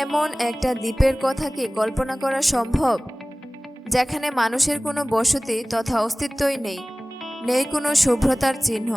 এমন একটা দ্বীপের কথা কি কল্পনা করা সম্ভব? যেখানে মানুষের কোনো বসতি তথা অস্তিত্বই নেই নেই কোনো শুভ্রতার চিহ্ন।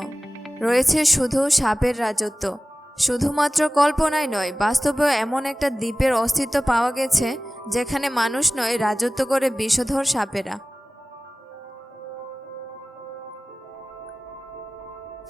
রয়েছে শুধু সাপের রাজত্ব। শুধুমাত্র কল্পনায় নয়, বাস্তবেও এমন একটা দ্বীপের অস্তিত্ব পাওয়া গেছে, যেখানে মানুষ নয়, রাজত্ব করে বিষধর সাপেরা।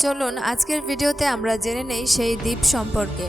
চলুন, আজকের ভিডিওতে আমরা জেনে নেই সেই দ্বীপ সম্পর্কে।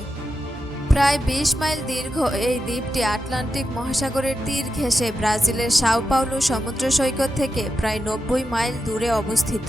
প্রায় বিশ মাইল দীর্ঘ এই দ্বীপটি আটলান্টিক মহাসাগরের তীর ঘেঁষে ব্রাজিলের সাও পাউলু সমুদ্র সৈকত থেকে প্রায় নব্বই মাইল দূরে অবস্থিত।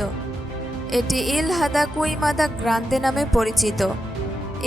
এটি ইল হাদা কুইমাদা গ্রান্দে নামে পরিচিত।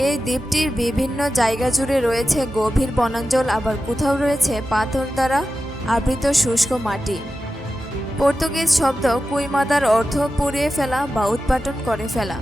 এই দ্বীপটির বিভিন্ন জায়গা জুড়ে রয়েছে গভীর বনাঞ্চল, আবার কোথাও রয়েছে পাথর দ্বারা আবৃত শুষ্ক মাটি। পর্তুগিজ শব্দ কুইমাদার অর্থ পুড়িয়ে ফেলা বা উৎপাটন করে ফেলা।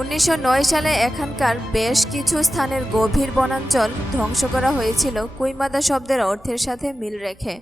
উনিশশো নয় সালে এখানকার বেশ কিছু স্থানের গভীর বনাঞ্চল ধ্বংস করা হয়েছিল কুইমাদা শব্দের অর্থের সাথে মিল রেখে,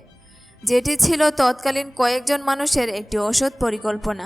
যেটি ছিল তৎকালীন কয়েকজন মানুষের একটি ওষুধ পরিকল্পনা।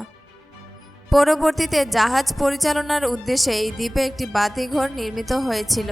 পরবর্তীতে জাহাজ পরিচালনার উদ্দেশ্যে এই দ্বীপে একটি বাতিঘর নির্মিত হয়েছিল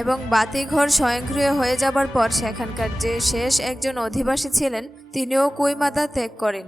এবং বাতিঘর স্বয়ংক্রিয় হয়ে যাবার পর সেখানকার যে শেষ একজন অধিবাসী ছিলেন, তিনিও কুইমাদা ত্যাগ করেন।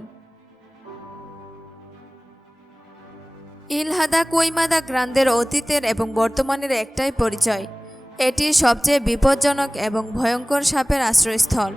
ইলহাদা কুইমাদা গ্রান্দের অতীতের এবং বর্তমানের একটাই পরিচয়। এটি সবচেয়ে বিপজ্জনক এবং ভয়ঙ্কর সাপের আশ্রয়স্থল।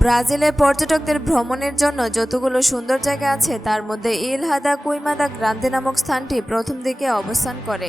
ব্রাজিলে পর্যটকদের ভ্রমণের জন্য যতগুলো সুন্দর জায়গা আছে, তার মধ্যে ইলহাদা কুইমাদা গ্রান্দে নামক স্থানটি প্রথম দিকে অবস্থান করে।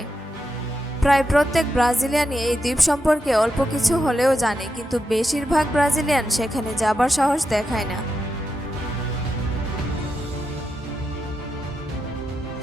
প্রায় প্রত্যেক ব্রাজিলিয়ানই এই দ্বীপ সম্পর্কে অল্প কিছু হলেও জানে, কিন্তু বেশিরভাগ ব্রাজিলিয়ান সেখানে যাবার সাহস দেখায় না।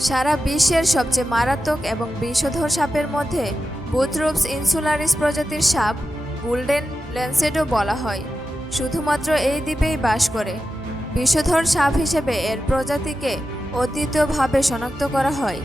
সারা বিশ্বের সবচেয়ে মারাত্মক এবং বিষধর সাপের মধ্যে বুথরুপস ইনসুলারিস প্রজাতির সাপ গোল্ডেন ল্যান্সেটও বলা হয়। শুধুমাত্র এই দ্বীপেই বাস করে। বিষধর সাপ হিসেবে এর প্রজাতিকে অতীতভাবে শনাক্ত করা হয়।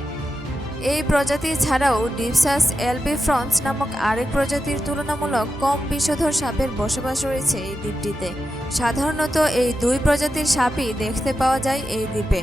এই প্রজাতি ছাড়াও ডিপসাস এলবিফ্রন্স নামক আরেক প্রজাতির তুলনামূলক কম বিষধর সাপের বসবাস রয়েছে এই দ্বীপটিতে। সাধারণত এই দুই প্রজাতির সাপই দেখতে পাওয়া যায় এই দ্বীপে।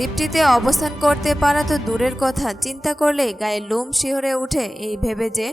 দ্বীপটিতে অবস্থান করতে পারা তো দূরের কথা, চিন্তা করলে গায়ে লোম শিহরে উঠে এই ভেবে যে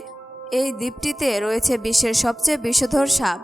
এই দ্বীপটিতে রয়েছে বিশ্বের সবচেয়ে বিষধর সাপ।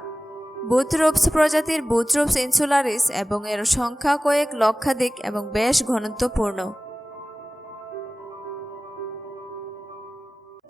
বুথরোপস প্রজাতির বুথরোপস ইনসুলারিস এবং এর সংখ্যা কয়েক লক্ষাধিক এবং বেশ ঘনত্বপূর্ণ।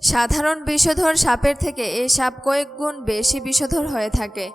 সাধারণ বিষধর সাপের থেকে এই সাপ কয়েক গুণ বেশি বিষধর হয়ে থাকে।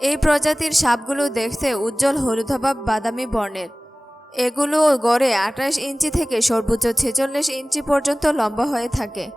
এই প্রজাতির সাপগুলো দেখতে উজ্জ্বল হলুদাভাব বাদামি বর্ণের। এগুলো গড়ে আঠাশ ইঞ্চি থেকে সর্বোচ্চ ছেচল্লিশ ইঞ্চি পর্যন্ত লম্বা হয়ে থাকে।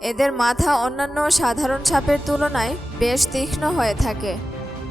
এদের মাথা অন্যান্য সাধারণ সাপের তুলনায় বেশ তীক্ষ্ণ হয়ে থাকে।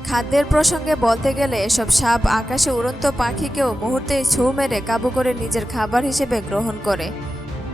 খাদ্যের প্রসঙ্গে বলতে গেলে এসব সাপ আকাশে উড়ন্ত পাখিকেও মুহূর্তেই ছু মেরে কাবু করে নিজের খাবার হিসেবে গ্রহণ করে।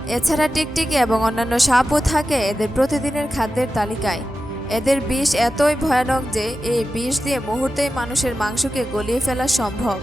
এছাড়া টিকটিকি এবং অন্যান্য সাপও থাকে এদের প্রতিদিনের খাদ্যের তালিকায়। এদের বিষ এতই ভয়ানক যে এই বিষ দিয়ে মুহূর্তেই মানুষের মাংসকে গলিয়ে ফেলা সম্ভব।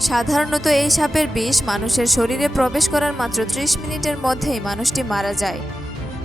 সাধারণত এই সাপের বিষ মানুষের শরীরে প্রবেশ করার মাত্র ত্রিশ মিনিটের মধ্যেই মানুষটি মারা যায়।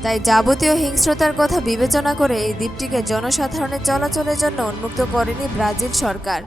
তাই যাবতীয় হিংস্রতার কথা বিবেচনা করে এই দ্বীপটিকে জনসাধারণের চলাচলের জন্য উন্মুক্ত করেনি ব্রাজিল সরকার।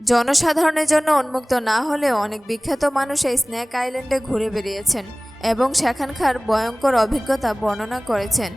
জনসাধারণের জন্য উন্মুক্ত না হলেও অনেক বিখ্যাত মানুষ এই স্নেক আইল্যান্ডে ঘুরে বেরিয়েছেন এবং সেখানকার ভয়ঙ্কর অভিজ্ঞতা বর্ণনা করেছেন।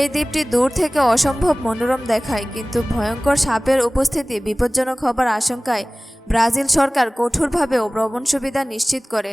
এই দ্বীপটি দূর থেকে অসম্ভব মনোরম দেখায়, কিন্তু ভয়ঙ্কর সাপের উপস্থিতি, বিপজ্জনক হবার আশঙ্কায় ব্রাজিল সরকার কঠোরভাবে ভ্রমণ সুবিধা নিশ্চিত করে।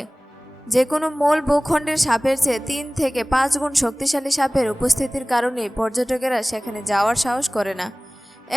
যে কোনো মূল ভূখণ্ডের সাপের চেয়ে তিন থেকে পাঁচ গুণ শক্তিশালী সাপের উপস্থিতির কারণে পর্যটকেরা সেখানে যাওয়ার সাহস করে না।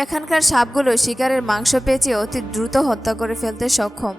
এখানকার সাপগুলো শিকারের মাংস পেঁচিয়ে অতি দ্রুত হত্যা করে ফেলতে সক্ষম।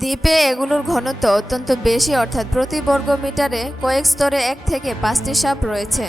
দ্বীপে এগুলোর ঘনত্ব অত্যন্ত বেশি, অর্থাৎ প্রতি বর্গ মিটারে কয়েক স্তরে এক থেকে পাঁচটি সাপ রয়েছে।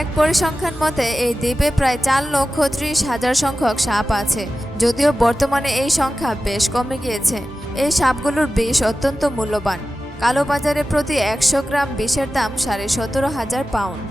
এক পরিসংখ্যান মতে, এই দ্বীপে প্রায় চার লক্ষ ত্রিশ হাজার সংখ্যক সাপ আছে, যদিও বর্তমানে এই সংখ্যা বেশ কমে গিয়েছে। এই সাপগুলোর বিষ অত্যন্ত মূল্যবান। কালোবাজারে প্রতি একশো গ্রাম বিষের দাম সাড়ে সতেরো হাজার পাউন্ড।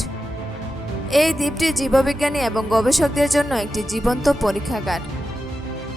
এই দ্বীপটি জীববিজ্ঞানী এবং গবেষকদের জন্য একটি জীবন্ত পরীক্ষাগার।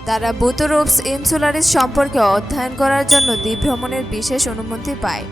তারা বুতরোপস ইনসুলারিস সম্পর্কে অধ্যয়ন করার জন্য দ্বীপ ভ্রমণের বিশেষ অনুমতি পায়।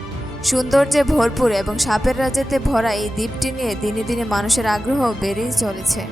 সৌন্দর্যে ভরপুর এবং সাপের রাজ্যতে ভরা এই দ্বীপটি নিয়ে দিনে দিনে মানুষের আগ্রহ বেড়েই চলেছে।